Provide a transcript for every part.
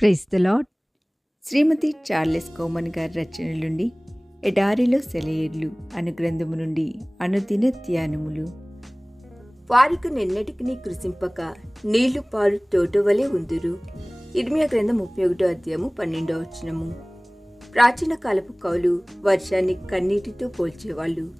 Praise the Lord Srimati Charles Cowman గారి రచనల నుండి ఎడారిలో సెలయేర్లు అను గ్రంథము నుండి అనుదిన ధ్యానములు. వారికి నిన్నటికి కృసింపక నీళ్ళు పాలు తోట వలె ఉందురు. ఇర్మియా గ్రంథం ముప్పై ఒకటో అధ్యాయము పన్నెండో వచనము. ప్రాచీన కాలపు కవులు వర్షాన్ని కన్నీటితో పోల్చేవాళ్ళు.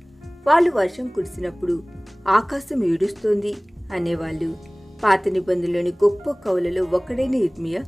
వాళ్ళు వర్షం కురిసినప్పుడు ఆకాశం ఏడుస్తోంది అనేవాళ్ళు. పాత నిబంధనలోని గొప్ప కవులలో ఒకడైన ఇర్మియా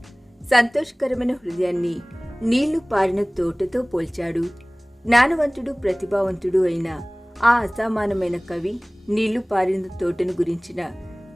సంతోషకరమైన హృదయాన్ని నీళ్ళు పారిన తోటతో పోల్చాడు. జ్ఞానవంతుడు ప్రతిభావంతుడు అయిన ఆ అసమానమైన కవి నీళ్ళు పారిన తోటను గురించిన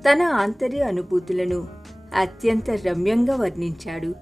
తన ఆంతర్య అనుభూతులను అత్యంత రమ్యంగా వర్ణించాడు.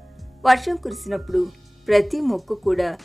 వర్షం కురిసినప్పుడు ప్రతి మొక్క కూడా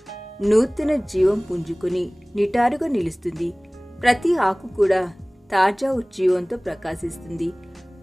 నూతన జీవం పుంజుకొని నిటారుగా నిలుస్తుంది. ప్రతి ఆకు కూడా తాజా ఉజ్జీవంతో ప్రకాశిస్తుంది.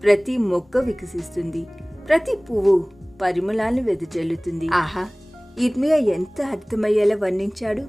ప్రతి మొక్క వికసిస్తుంది. ప్రతి పువ్వు పరిమళాలను వెదజల్లుతుంది. ఆహా. ఇర్మియా ఎంత అర్థమయ్యేలా వర్ణించాడు?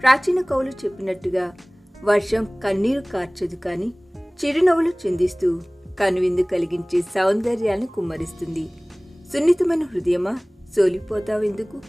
ప్రాచీన కవులు చెప్పినట్టుగా వర్షం కన్నీరు కార్చదు కాని చిరునవ్వులు చిందిస్తూ కనువిందు కలిగించే సౌందర్యాలను కుమ్మరిస్తుంది. సున్నితమైన హృదయమా? సోలిపోతావెందుకు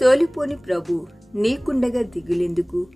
సోలిపోని ప్రభు నీకుండగా దిగులెందుకు?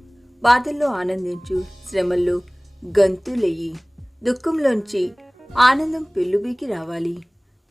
బాధల్లో ఆనందించు శ్రమల్లో గంతులెయ్యి. దుఃఖంలోంచి ఆనందం పెళ్ళుబీకి రావాలి.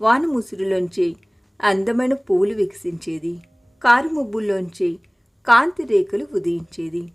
వాన ముసురులోంచి అందమైన పూలు వికసించేది కారు ముబ్బుల్లోంచి కాంతి రేఖలు ఉదయించేది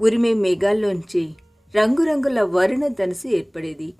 ఉరిమే మేఘాల్లోంచి రంగురంగుల వరుణ ధనుసు ఏర్పడేది.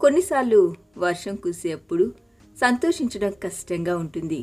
కొన్నిసార్లు వర్షం కురిసేప్పుడు సంతోషించడం కష్టంగా ఉంటుంది.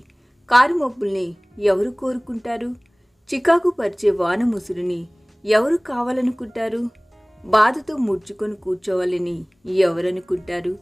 కారు మబ్బుల్ని ఎవరు కోరుకుంటారు? చికాకు పరిచే వాన ముసురుని ఎవరు కావాలనుకుంటారు? బాధతో ముడ్చుకొని కూర్చోవాలని ఎవరనుకుంటారు?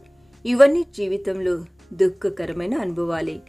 ఇవన్నీ జీవితంలో దుఃఖకరమైన అనుభవాలే.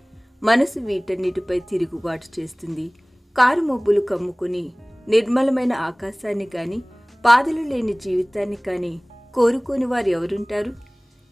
మనసు వీటన్నిటిపై తిరుగుబాటు చేస్తుంది. కారు మబ్బులు కమ్ముకుని నిర్మలమైన ఆకాశాన్ని కానీ బాధలు లేని జీవితాన్ని కానీ కోరుకోని వారు ఎవరుంటారు?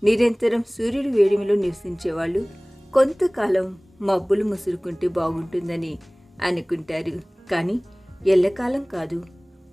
నిరంతరం సూర్యుడి వేడిమిలో నివసించేవాళ్ళు కొంతకాలం మబ్బులు ముసురుకుంటే బాగుంటుందని అనుకుంటారు. కానీ ఎల్లకాలం కాదు.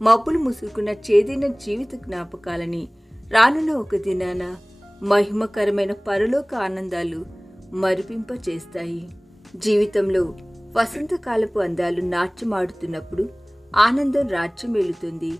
మబ్బులు ముసురుకున్న చేదైన జీవిత జ్ఞాపకాలని రానున్న ఒక దినాన మహిమకరమైన పరలోక ఆనందాలు మరిపింప చేస్తాయి జీవితంలో వసంతకాలపు అందాలు నాట్యమాడుతున్నప్పుడు ఆనందం రాజ్యమేలుతుంది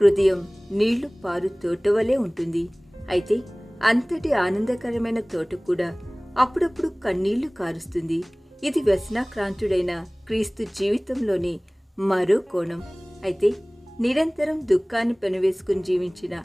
హృదయం నీళ్ళు పారు తోటవలే ఉంటుంది. అయితే అంతటి ఆనందకరమైన తోట కూడా అప్పుడప్పుడు కన్నీళ్ళు కారుస్తుంది. ఇది వ్యసనాక్రాంతుడైన క్రీస్తు జీవితంలోని మరో కోణం. అయితే నిరంతరం దుఃఖాన్ని పెనవేసుకుని జీవించిన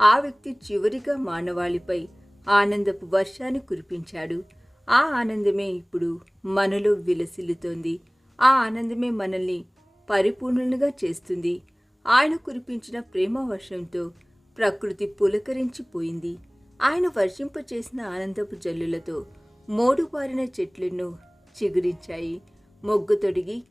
ఆ వ్యక్తి చివరిగా మానవాళిపై ఆనందపు వర్షాన్ని కురిపించాడు. ఆ ఆనందమే ఇప్పుడు మనలో విలసిల్లుతోంది. ఆ ఆనందమే మనల్ని పరిపూర్ణులుగా చేస్తుంది. ఆయన కురిపించిన ప్రేమ వర్షంతో ప్రకృతి పులకరించిపోయింది. ఆయన వర్షింపచేసిన ఆనందపు జల్లులతో మోడుపారిన చెట్లను చిగురించాయి. మొగ్గు తొడిగి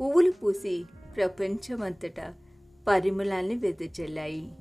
పువ్వులు పూసి ప్రపంచమంతటా పరిమళాల్ని వెదజల్లాయి.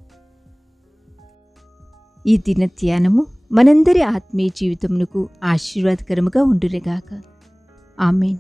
ఈ దిన ధ్యానము మనందరి ఆత్మీయ జీవితమునకు ఆశీర్వాదకరముగా ఉండురేగాక ఆమెన్.